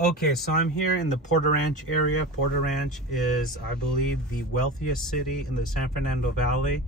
Okay, so I'm here in the Porter Ranch area. Porter Ranch is, I believe, the wealthiest city in the San Fernando Valley,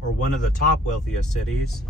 or one of the top wealthiest cities.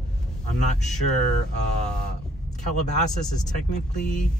I'm not sure. Uh, Calabasas is technically,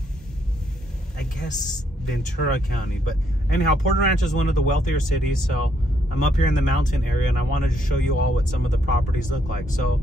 I guess, Ventura County. But anyhow, Porter Ranch is one of the wealthier cities. So I'm up here in the mountain area and I wanted to show you all what some of the properties look like. So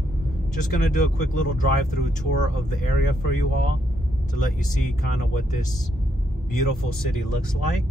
just going to do a quick little drive-through tour of the area for you all to let you see kind of what this beautiful city looks like.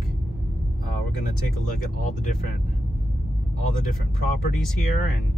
Uh, we're to take a look at all the different all the different properties here and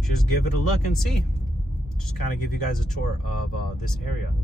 just give it a look and see just kind of give you guys a tour of uh, this area.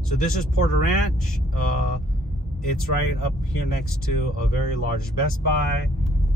So this is Porter Ranch. Uh, it's right up here next to a very large Best Buy.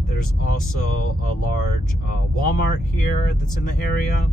There's also a large uh, Walmart here that's in the area.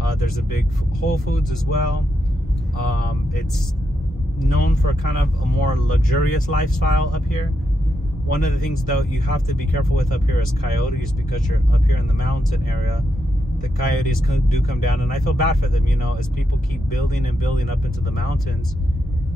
Uh, there's a big Whole Foods as well. Um, it's known for kind of a more luxurious lifestyle up here. One of the things though you have to be careful with up here is coyotes because you're up here in the mountain area the coyotes do come down and I feel bad for them, you know, as people keep building and building up into the mountains,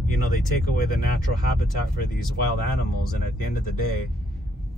you know, they take away the natural habitat for these wild animals and at the end of the day,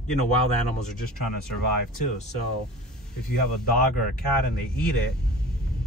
you know, wild animals are just trying to survive too. So if you have a dog or a cat and they eat it,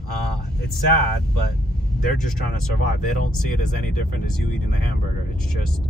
uh, it's sad, but they're just trying to survive. They don't see it as any different as you eating a hamburger. It's just,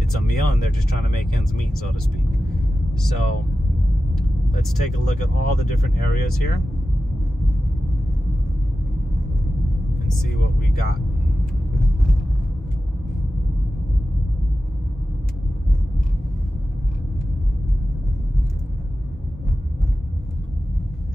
it's a meal and they're just trying to make ends meet, so to speak. So let's take a look at all the different areas here. and see what we got.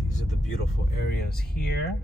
These are the beautiful areas here.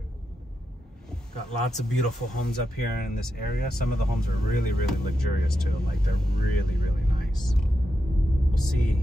Got lots of beautiful homes up here in this area. Some of the homes are really, really luxurious too. Like they're really, really nice. We'll see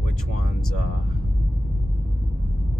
which ones, uh,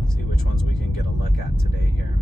see which ones we can get a look at today here.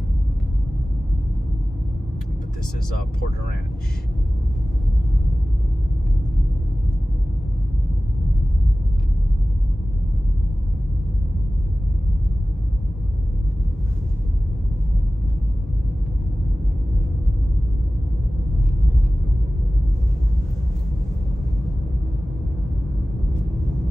But this is uh, Porter Ranch.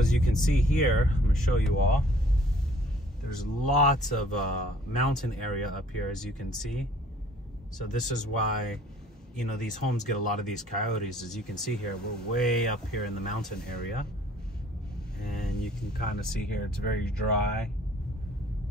As you can see here, I'm gonna show you all, there's lots of uh, mountain area up here as you can see. So this is why, you know, these homes get a lot of these coyotes. As you can see here, we're way up here in the mountain area. And you can kind of see here, it's very dry.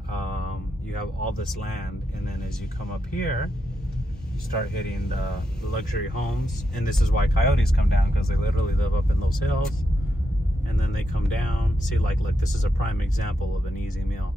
Um, you have all this land. And then as you come up here, you start hitting the, the luxury homes. And this is why coyotes come down because they literally live up in those hills and then they come down. See, like, look, this is a prime example of an easy meal.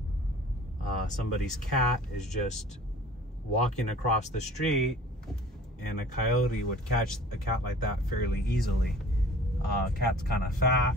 Uh, somebody's cat is just walking across the street and a coyote would catch a cat like that fairly easily. Uh, cat's kind of fat.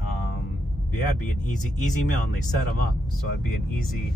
Um, yeah, it'd be an easy, easy meal and they set them up. So it'd be an easy,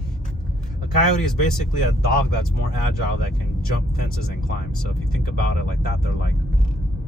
a coyote is basically a dog that's more agile that can jump fences and climb. So if you think about it like that, they're like,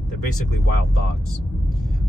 they're basically wild dogs.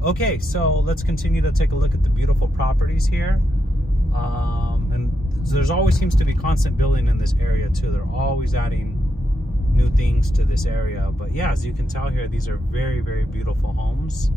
Okay, so let's continue to take a look at the beautiful properties here. Um, and there's always seems to be constant building in this area too. They're always adding new things to this area. But yeah, as you can tell here, these are very, very beautiful homes.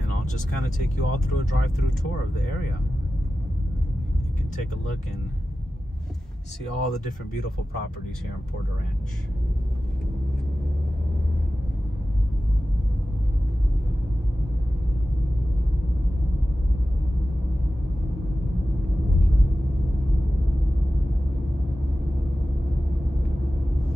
And I'll just kind of take you all through a drive-through tour of the area. You can take a look and see all the different beautiful properties here in Porter Ranch.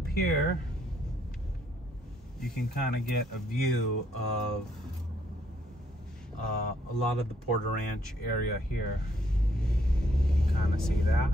Up here, you can kind of get a view of uh, a lot of the Porter Ranch area here. Kind of see that.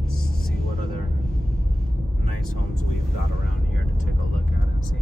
Let's see what other nice homes we've got around here to take a look at and see.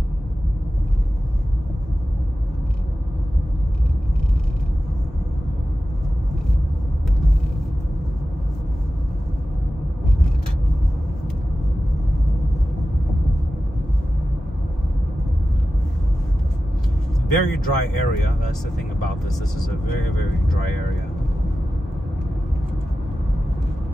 Very dry area. That's the thing about this. This is a very, very dry area.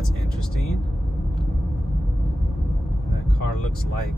that's interesting. That car looks like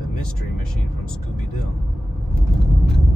the mystery machine from Scooby-Doo.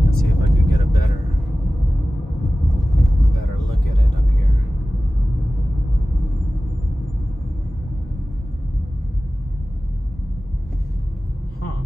Let's see if I can get a better better look at it up here. Huh.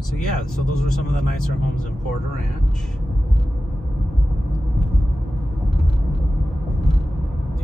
So yeah, so those were some of the nicer homes in Porter Ranch.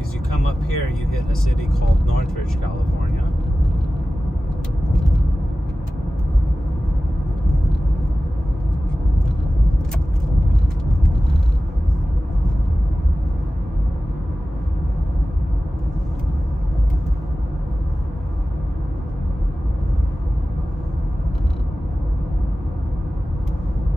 as you come up here, you hit a city called Northridge, California.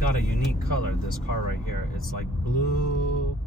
got a unique color, this car right here. It's like blue.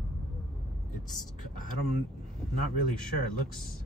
It's, I don't, not really sure. It looks,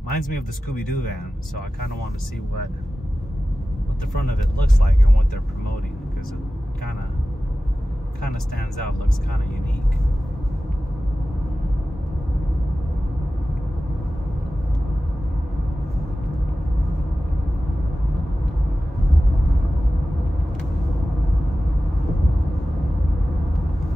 reminds me of the Scooby-Doo van. So I kind of want to see what, what the front of it looks like and what they're promoting. Because it kind of, kind of stands out, looks kind of unique.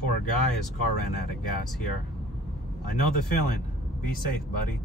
Poor guy, his car ran out of gas here. I know the feeling. Be safe, buddy.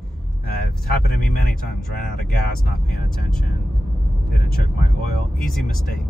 Uh, it's happened to me many times. Ran out of gas, not paying attention. Didn't check my oil. Easy mistake.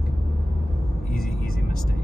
Easy, easy mistake.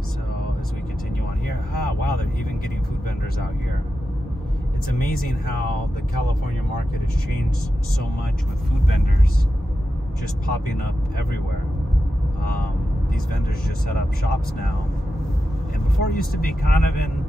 So as we continue on here, ah, wow, they're even getting food vendors out here. It's amazing how the California market has changed so much with food vendors just popping up everywhere. Um, these vendors just set up shops now and before it used to be kind of in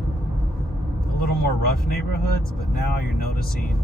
a little more rough neighborhoods, but now you're noticing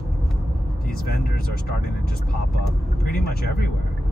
these vendors are starting to just pop up pretty much everywhere.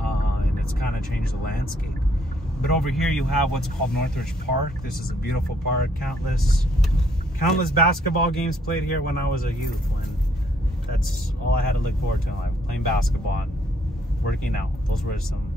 Uh, and it's kind of changed the landscape. But over here you have what's called Northridge Park. This is a beautiful park. Countless, countless basketball games played here when I was a youth. When that's all I had to look forward to in life, playing basketball and working out. Those were some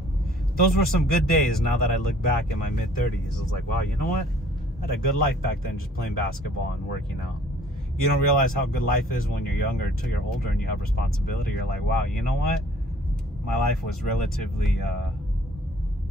those were some good days now that I look back in my mid 30s. I was like, wow, you know what? I had a good life back then just playing basketball and working out. You don't realize how good life is when you're younger until you're older and you have responsibility. You're like, wow, you know what? My life was relatively, uh,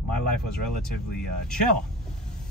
my life was relatively uh, chill.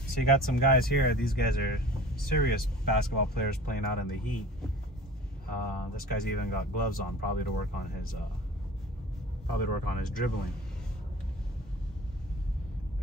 So you got some guys here. These guys are serious basketball players playing out in the heat. Uh, this guy's even got gloves on, probably to work on his, uh, probably to work on his dribbling.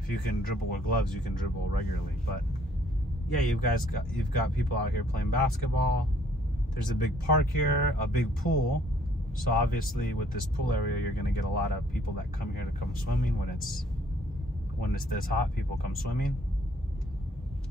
If you can dribble with gloves, you can dribble regularly. But yeah, you guys got you've got people out here playing basketball. There's a big park here, a big pool. So obviously, with this pool area, you're gonna get a lot of people that come here to come swimming when it's when it's this hot. People come swimming.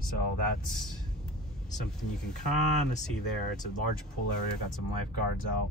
So that's something you can kind of see there. It's a large pool area, got some lifeguards out.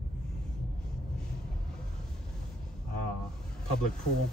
Uh, public pool.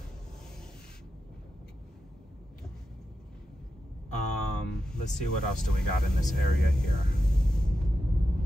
Um, let's see what else do we got in this area here.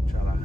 Try to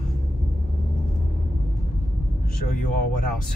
show you all what else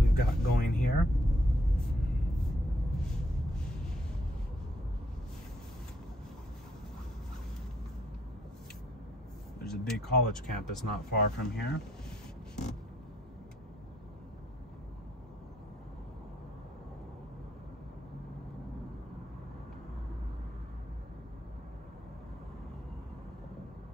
we've got going here. There's a big college campus not far from here.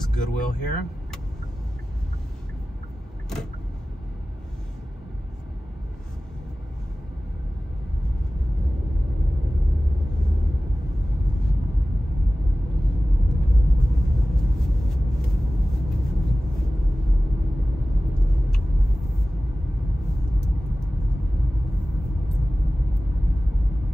Nice Goodwill here.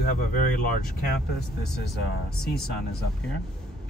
you have a very large campus. This is uh, CSUN is up here,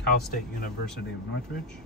Cal State University of Northridge.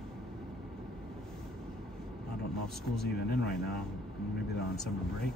I don't know if school's even in right now. Maybe they're on summer break.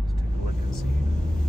Let's take a look and see.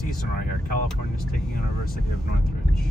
CSUN right here, California State University of Northridge.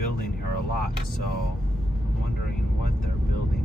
building here a lot, so I'm wondering what they're building